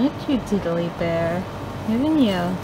Look at you, diddly bear. Even you.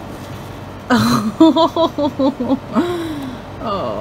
oh.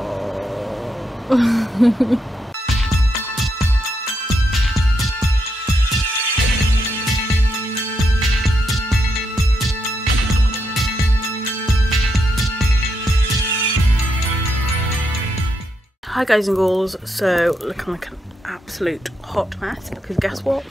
Hi guys and girls, so looking like an absolute hot mess because guess what?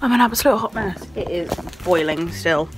I'm an absolute hot mess. It is boiling still.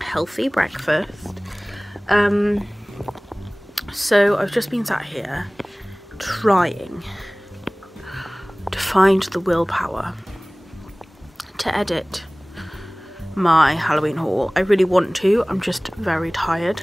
Healthy breakfast. Um, so I've just been sat here trying to find the willpower to edit my Halloween haul. I really want to, I'm just very tired.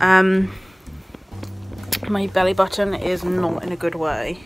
Um, my belly button is not in a good way.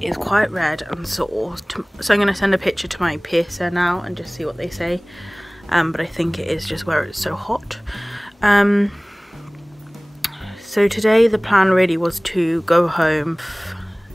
It's quite red and sore. So I'm going to send a picture to my piercer now and just see what they say. Um, but I think it is just where it's so hot. Um, so today the plan really was to go home,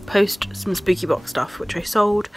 post some spooky box stuff which I sold.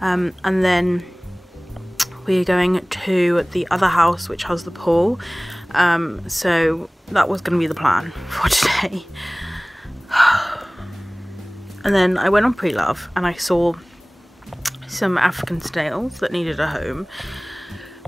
Um, and then we're going to the other house which has the pool. Um, so that was going to be the plan for today. And then I went on pre-love and I saw some African snails that needed a home.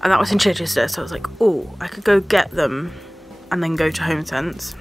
And that was in Chichester, so I was like, oh, I could go get them and then go to HomeSense.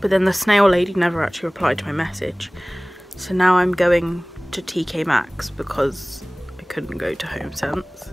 But then the snail lady never actually replied to my message. So now I'm going to TK Maxx because I couldn't go to HomeSense.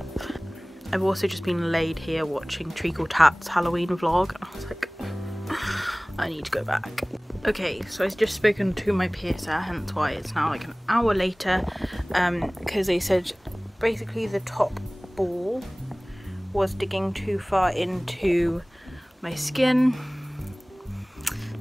I've also just been laid here watching Treacle Tatts' Halloween vlog and I was like, I need to go back. Okay, so I've just spoken to my piercer, hence why it's now like an hour later, Um, because um, they said basically the top ball was digging too far into my skin.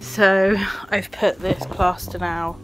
So I've put this plaster now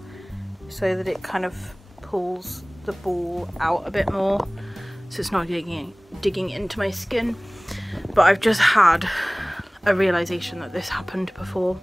so that it kind of pulls the ball out a bit more so it's not digging, digging into my skin. But I've just had a realization that this happened before.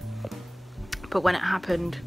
But when it happened,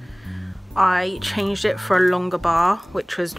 I changed it for a longer bar, which was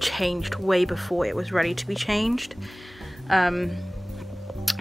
changed way before it was ready to be changed. Um,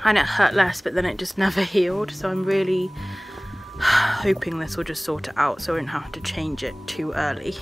and it hurt less, but then it just never healed. So I'm really hoping this will just sort it out so I won't have to change it too early.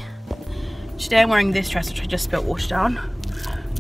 Today I'm wearing this dress, which I just spilt water down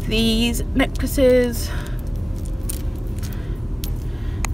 these necklaces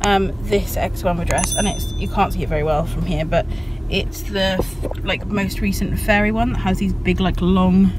um, this X1 dress and it's you can't see it very well from here but it's the like most recent fairy one that has these big like long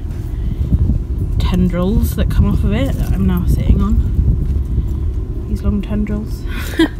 tendrils that come off of it that I'm now sitting on. These long tendrils.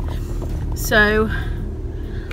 So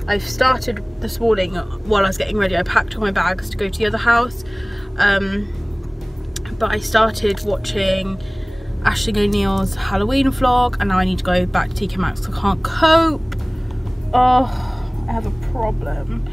I've started this morning while I was getting ready I packed all my bags to go to the other house um, but I started watching Aishling O'Neill's Halloween vlog and now I need to go back to TK Maxx I can't cope. Oh, I have a problem.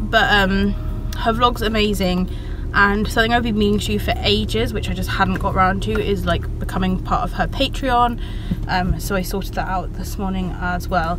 But um, her vlog's amazing and something I've been meaning to do for ages which I just hadn't got around to is like becoming part of her Patreon um, so I sorted that out this morning as well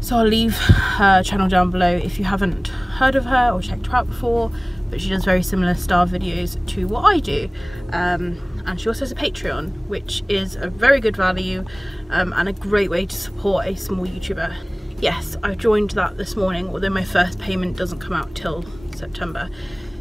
so I'll leave her channel down below if you haven't heard of her or checked her out before but she does very similar style videos to what I do um, and she also has a Patreon which is a very good value um, and a great way to support a small YouTuber. Yes, I joined that this morning although my first payment doesn't come out till September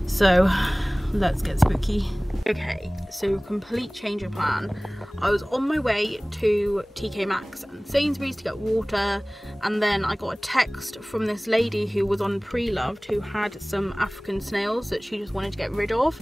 so let's get spooky. Okay, so complete change of plan. I was on my way to TK Maxx and Sainsbury's to get water and then I got a text from this lady who was on pre-loved who had some African snails that she just wanted to get rid of.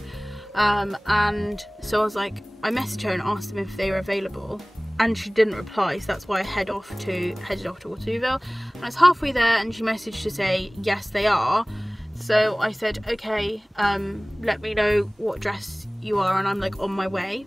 Um, and so I was like, I messaged her and asked them if they were available and she didn't reply so that's why I head off to headed off to Waterlooville. And I was halfway there and she messaged to say yes they are. So I said okay um, let me know what dress you are and I'm like on my way.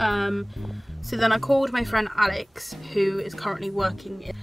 Um, so then I called my friend Alex who is currently working in,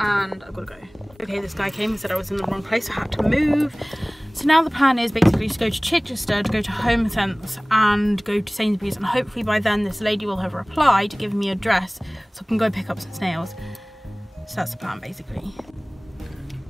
and I've got to go okay this guy came and said I was in the wrong place I had to move so now the plan is basically to go to Chichester to go to HomeSense and go to Sainsbury's and hopefully by then this lady will have replied giving me a dress so I can go pick up some snails so that's the plan basically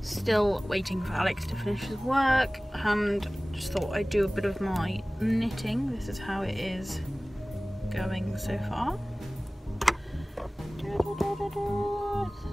still waiting for Alex to finish his work and just thought I'd do a bit of my knitting. This is how it is going so far.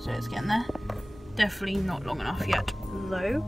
So it's getting there. Definitely not long enough yet though.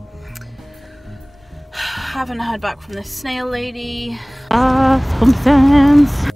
Haven't heard back from this snail lady. Ah, uh, lady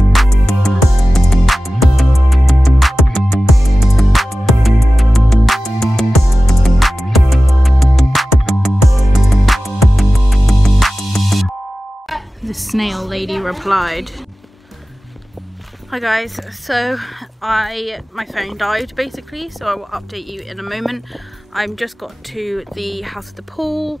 Hi guys, so I my phone died basically, so I will update you in a moment. I've just got to the house of the pool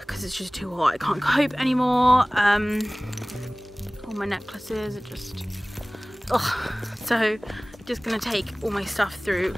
because it's just too hot. I can't cope anymore. Um, all my necklaces are just, oh, so just gonna take all my stuff through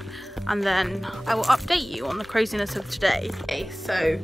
and then I will update you on the craziness of today. Okay, so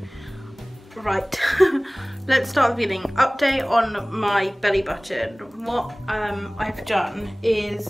right let's start the beginning update on my belly button. What um, I've done is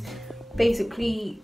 basically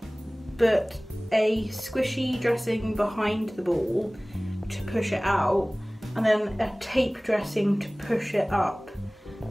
put a squishy dressing behind the ball to push it out and then a tape dressing to push it up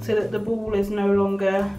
so that the ball is no longer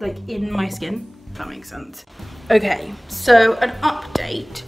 like in my skin if that makes sense. Okay so an update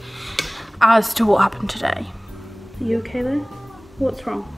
as to what happened today. Are you okay there? What's wrong?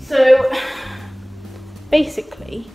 So basically,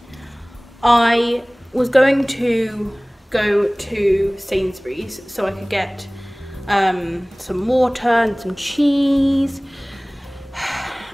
I was going to go to Sainsbury's so I could get um, some water and some cheese.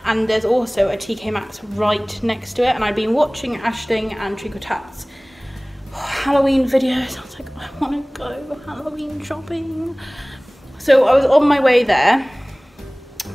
And there's also a TK Maxx right next to it. And I'd been watching Aishling and Treacle Tatts' Halloween videos. I was like, I want to go Halloween shopping. So I was on my way there.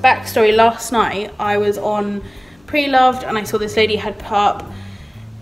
Backstory, last night I was on Pre-Loved and I saw this lady had put up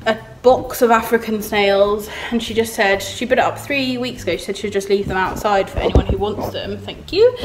a box of African snails and she just said, she put it up three weeks ago, she said she'd just leave them outside for anyone who wants them, thank you.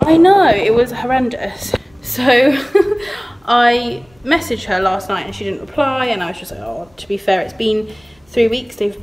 I know, it was horrendous. So I messaged her last night and she didn't reply and I was just like, oh, to be fair, it's been three weeks, they've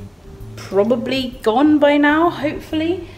probably gone by now, hopefully.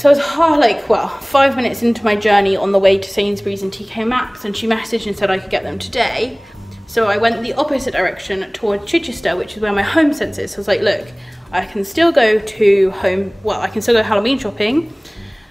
So I was oh, like, well, five minutes into my journey on the way to Sainsbury's and TK Maxx, and she messaged and said I could get them today. So I went the opposite direction towards Chichester, which is where my HomeSense is. So I was like, look, I can still go to home, well, I can still go Halloween shopping.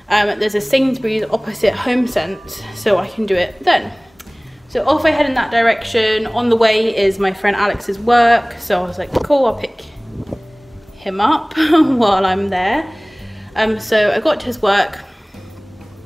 Um, there's a Sainsbury's opposite HomeSense, so I can do it then. So off I head in that direction. On the way is my friend Alex's work. So I was like, cool, I'll pick him up while I'm there. Um, so I got to his work,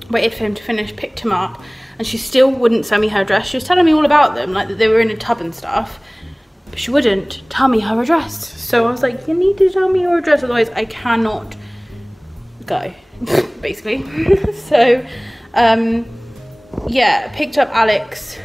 waited for him to finish, picked him up, and she still wouldn't send me her address. She was telling me all about them, like that they were in a tub and stuff. but she wouldn't tell me her address. So I was like, you need to tell me your address, otherwise I cannot go, basically. so, um, yeah, picked up Alex,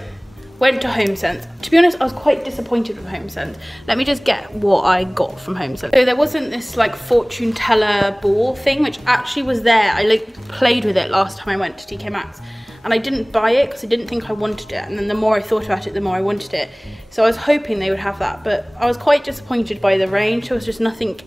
went to HomeSense. To be honest, I was quite disappointed with HomeSense. Let me just get what I got from HomeSense. So there wasn't this like fortune teller ball thing, which actually was there. I like played with it last time I went to TK Maxx and I didn't buy it because I didn't think I wanted it. And then the more I thought about it, the more I wanted it. So I was hoping they would have that, but I was quite disappointed by the range. There was just nothing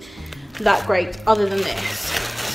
that great other than this.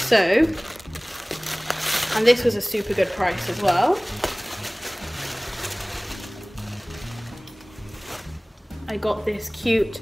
So, and this was a super good price as well. I got this cute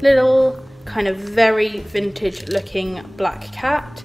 little kind of very vintage looking black cat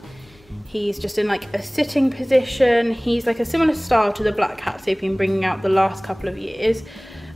He's just in like a sitting position. He's like a similar style to the black cats they've been bringing out the last couple of years.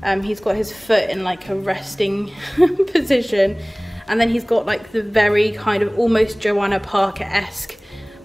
Um, he's got his foot in like a resting position. And then he's got like the very kind of almost Johanna Parker-esque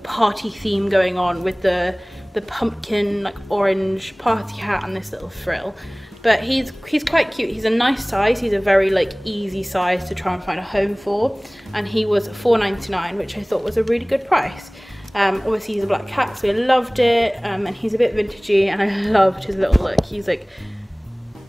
party theme going on with the the pumpkin like orange party hat and this little frill but he's he's quite cute he's a nice size he's a very like easy size to try and find a home for and he was 4.99 which i thought was a really good price um, obviously he's a black cat, so I loved it. Um, and he's a bit vintagey and I loved his little look. He's like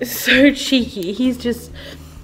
so cheeky. He's just,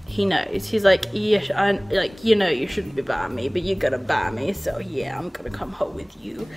he knows. He's like, yeah, I, like, you know you shouldn't be buying me, but you're gonna buy me. So yeah, I'm gonna come home with you.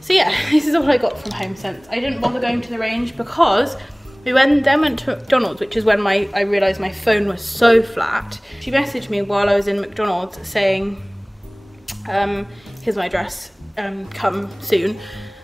So yeah, this is all I got from HomeSense. I didn't bother going to the range because we went, then went to McDonald's, which is when my I realised my phone was so flat. She messaged me while I was in McDonald's saying, um, here's my address, um, come soon.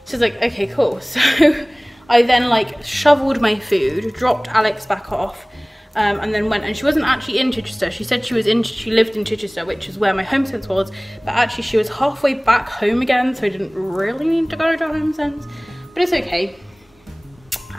She's like, okay, cool. So I then like shoveled my food, dropped Alex back off, um, and then went, and she wasn't actually in Chichester. She said she was in, she lived in Chichester, which is where my HomeSense was, but actually she was halfway back home again, so I didn't really need to go to HomeSense, but it's okay.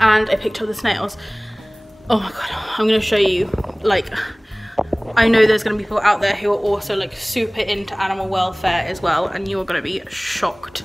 And I picked up the snails. Oh my God, I'm gonna show you, like, I know there's to be people out there who are also like super into animal welfare as well and you are to be shocked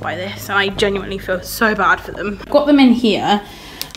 by this and I genuinely feel so bad for them. Got them in here.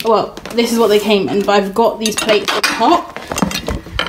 Well, this is what they came in, but I've got these plates on top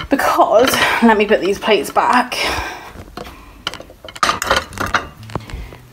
because, let me put these plates back.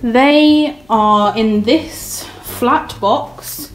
They are in this flat box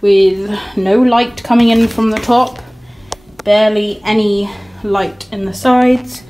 with no light coming in from the top, barely any light in the sides,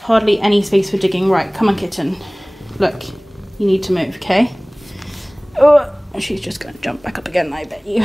hardly any space for digging. Right, come on kitten. Look, you need to move, okay? Oh, she's just gonna jump back up again, I bet you.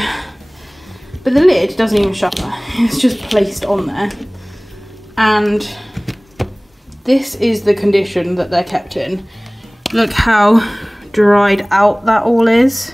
But the lid doesn't even shut. It's just placed on there. And this is the condition that they're kept in. Look how dried out that all is.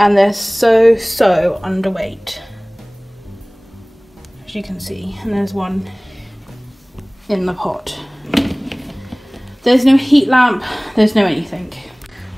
And they're so, so underweight. As you can see. And there's one in the pot. There's no heat lamp. There's no anything.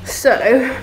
So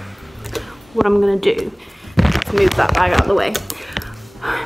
what I'm gonna do is move that bag out of the way.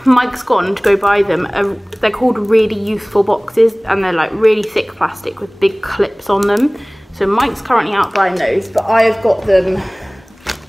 Mike's gone to go buy them. They're called really useful boxes and they're like really thick plastic with big clips on them. So Mike's currently out buying those but I have got them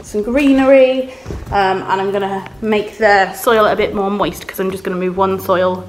some greenery um, and I'm gonna make the soil a bit more moist because I'm just gonna move one soil,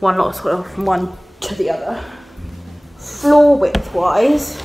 one lot of soil from one to the other. Floor width wise,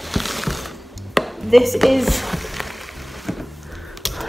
this is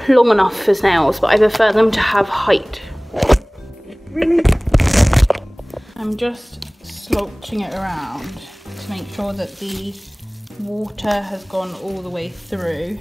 long enough for snails, but I prefer them to have height. Really? I'm just slouching it around to make sure that the water has gone all the way through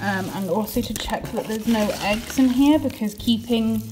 um, and also to check that there's no eggs in here because keeping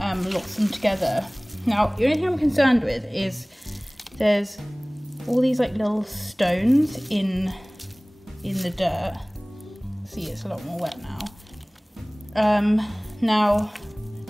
um, lots of them together. Now, the only thing I'm concerned with is there's all these like little stones in in the dirt. See, it's a lot more wet now. Um, now,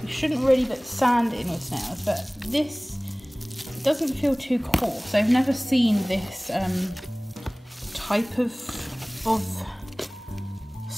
you shouldn't really put sand in with snails, but this doesn't feel too coarse. I've never seen this um, type of of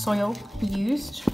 soil used.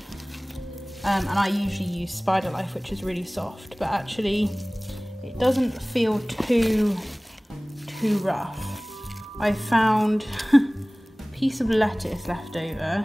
Um, and I usually use Spider Life, which is really soft, but actually it doesn't feel too, too rough. I found a piece of lettuce left over,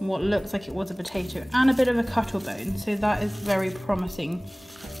what looks like it was a potato, and a bit of a cuttlebone, so that is very promising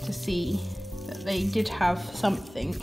to see that they did have something.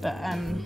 but um,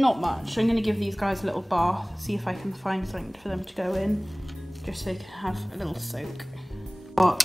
not much. I'm gonna give these guys a little bath, see if I can find something for them to go in, just so they can have a little soak. Got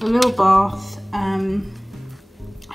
a little bath. Um,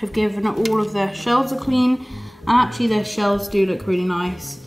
I've given all of their shells a clean, and actually their shells do look really nice.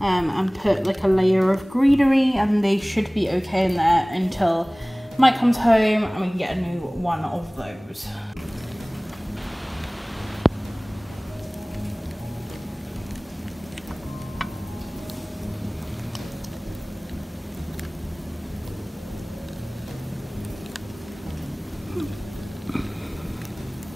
Um, and put like a layer of greenery, and they should be okay in there until Mike comes home and we can get a new one of those.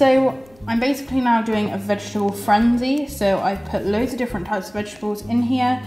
So I'm basically now doing a vegetable frenzy. So I've put loads of different types of vegetables in here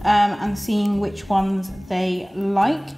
um, and seeing which ones they like.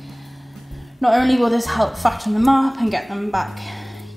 Not only will this help fatten them up and get them back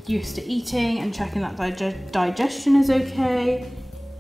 used to eating and checking that dig digestion is okay.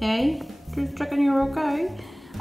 Hey, just checking you're okay.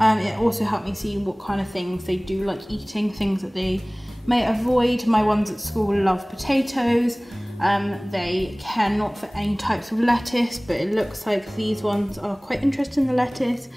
Um, it also helped me see what kind of things they do like eating, things that they may avoid. My ones at school love potatoes. Um, they care not for any types of lettuce, but it looks like these ones are quite interested in the lettuce.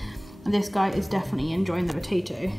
And this guy is definitely enjoying the potato.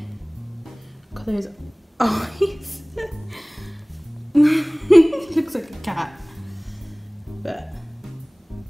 Look at those eyes. looks like a cat. But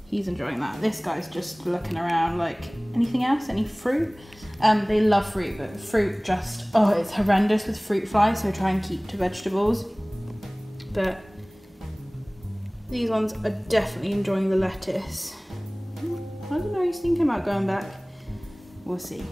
he's enjoying that. This guy's just looking around like, anything else? Any fruit? Um, they love fruit, but fruit just, oh, it's horrendous with fruit flies, so try and keep to vegetables. But these ones are definitely enjoying the lettuce. I don't know, he's thinking about going back. We'll see.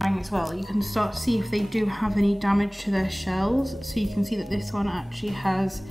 As well, you can start to see if they do have any damage to their shells. So you can see that this one actually has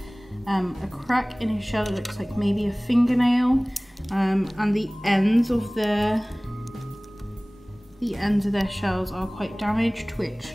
um, a crack in his shell. It looks like maybe a fingernail. Um, and the ends of their the ends of their shells are quite damaged, which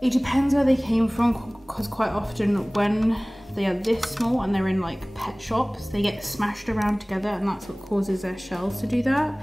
it depends where they came from because quite often when they are this small and they're in like pet shops, they get smashed around together and that's what causes their shells to do that.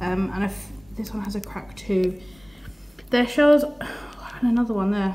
Um, and if this one has a crack too, their shells, and another one there,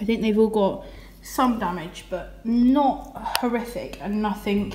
I think they've all got some damage, but not horrific and nothing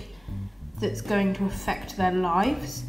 that's going to affect their lives.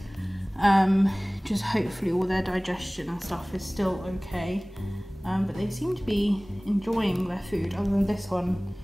Um, just hopefully all their digestion and stuff is still okay. Um, but they seem to be enjoying their food, other than this one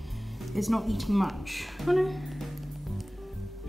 is not eating much. Oh no,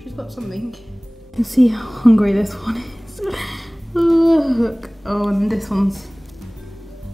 she's got something. You can see how hungry this one is. Look, oh, and this one's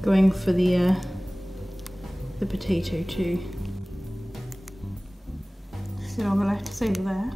going for the uh, the potato too. So on the lettuce over there.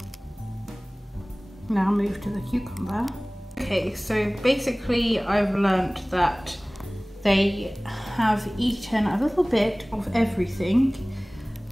Now move to the cucumber. Okay, so basically I've learnt that they have eaten a little bit of everything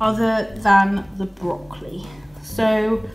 other than the broccoli. So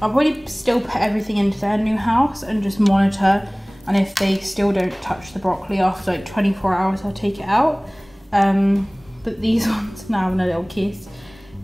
I'll probably still put everything into their new house and just monitor and if they still don't touch the broccoli after like 24 hours I'll take it out. Um, but these ones now in a little case.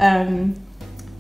Um,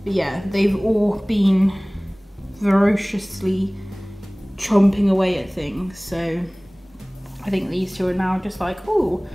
yeah, they've all been ferociously chomping away at things. So I think these two are now just like, oh,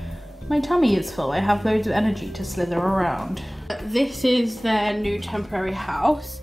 my tummy is full. I have loads of energy to slither around. This is their new temporary house.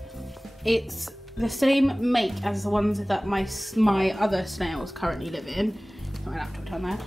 It's the same make as the ones that my my other snails currently live in. my laptop down there.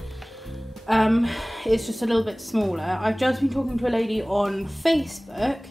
Um, it's just a little bit smaller. I've just been talking to a lady on Facebook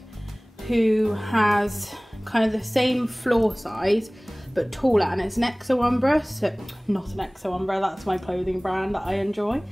who has kind of the same floor size but taller and it's an Exo Umbra, so not an Exo Umbra, that's my clothing brand that I enjoy.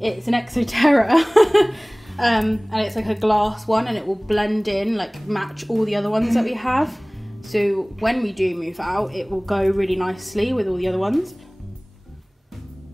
It's an Exo Terra um, and it's like a glass one and it will blend in, like match all the other ones that we have. So when we do move out, it will go really nicely with all the other ones.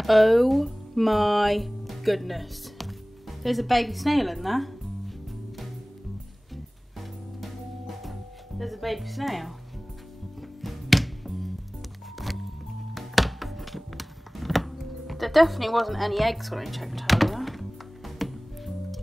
Oh my goodness. There's a baby snail in there. There's a baby snail. There definitely wasn't any eggs when I checked earlier.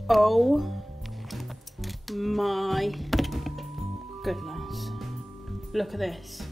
Oh my goodness. Look at this.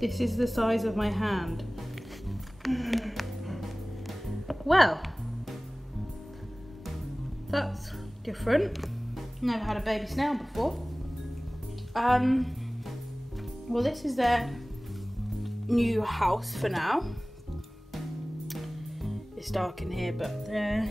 This is the size of my hand. Well, that's different. Never had a baby snail before. Um, well, this is their new house for now. It's dark in here, but they're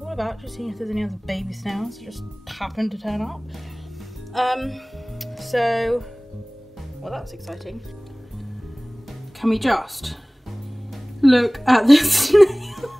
all about just seeing if there's any other baby snails just happen to turn up. Um, so, well, that's exciting. Can we just look at this snail?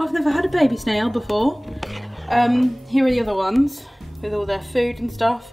I've never had a baby snail before. Um, here are the other ones with all their food and stuff.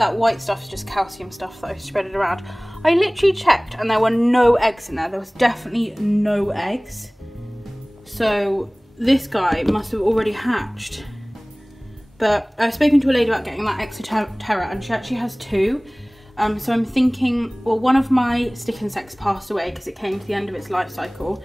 That white stuff is just calcium stuff that I spread it around. I literally checked and there were no eggs in there. There was definitely no eggs. So this guy must have already hatched. But I've spoken to a lady about getting that Exoterra and she actually has two. Um, so I'm thinking, well, one of my stick insects passed away because it came to the end of its life cycle.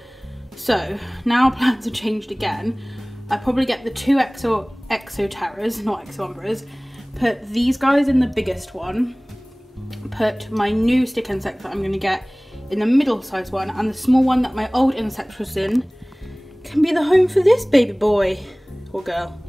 So now plans have changed again. I probably get the two exo exoterras, not exo put these guys in the biggest one, put my new stick insect that I'm gonna get in the middle size one, and the small one that my old insect was in can be the home for this baby boy or girl.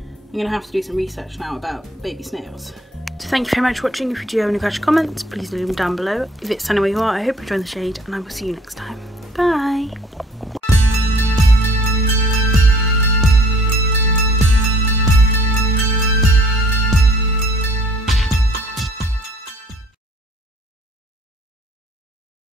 I'm gonna have to do some research now about baby snails. So thank you very much for watching. If you do have any questions comments, please leave them down below. If it's sunny where you are, I hope you enjoy the shade and I will see you next time. Bye!